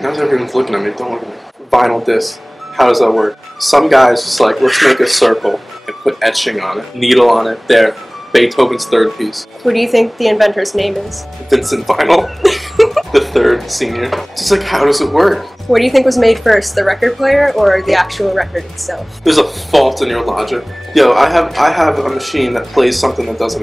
Now that everyone's looking at me, don't look at me. Vinyl disc. How does that work? Some guy's just like, let's make a circle and put etching on it, needle on it, there. Beethoven's third piece. What do you think the inventor's name is? Vincent Vinyl, the third senior. Just like, how does it work? What do you think was made first, the record player or the actual record itself? There's a fault in your logic. Yo, I have I have a machine that plays something that doesn't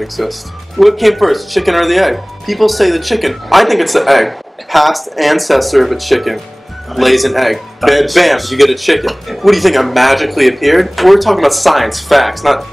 exist. What came first, chicken or the egg? People say the chicken. I think it's the egg. Past ancestor of a chicken lays an egg. Bam, bam, you get a chicken. What do you think? I magically appeared? We're talking about science, facts, not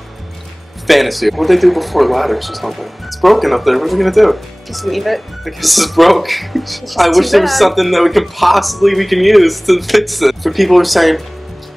fantasy. What they do before ladders or something? It's broken up there. What are we gonna do? Just leave it. I guess it's broke. It's I wish there was something that we could possibly we can use to fix it. For people who are saying,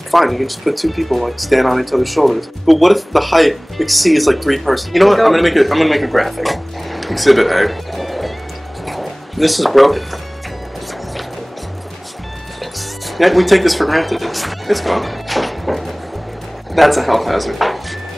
fine, you can just put two people like stand on each other's shoulders. But what if the height exceeds like three person? You know what? I'm gonna make it. I'm gonna make a graphic. Exhibit A. This is broken. Yeah, we take this for granted. It's, it's gone. That's a health hazard.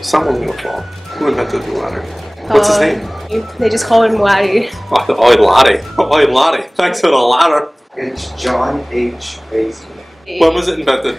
Someone gonna fall. Who invented the ladder? What's his Uh, name? They just call him Laddie. Oi, Lottie. Oi, Lottie. Thanks for the ladder. It's John H. Balsley When was it invented?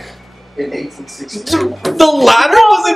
in 1862. The ladder was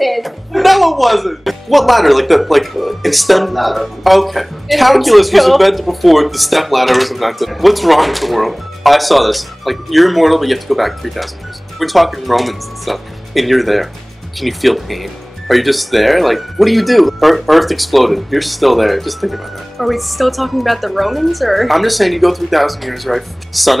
invented. No, it wasn't. What ladder? Like the like uh, in STEM? Ladder. Okay. It Calculus was was invented before the step ladder was invented. What's wrong with the world? I saw this. Like you're immortal, but you have to go back three thousand years. We're talking Romans and stuff, and you're there. Can you feel pain? Are you just there? Like, what do you do? Earth exploded. You're still there. Just think about that. Are we still talking about the Romans or? I'm just saying, you go 3,000 years, right? Sun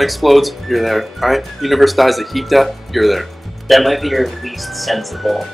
explodes, you're there. Right? Universe dies of heat death, you're there. That might be your least sensible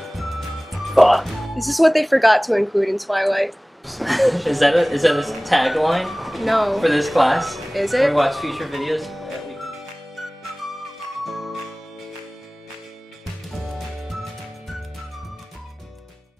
thought. Is this what they forgot to include in Twilight? Is that a, is that a tagline No. for this class? Is When we it? watch future videos?